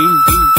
Mm-hmm.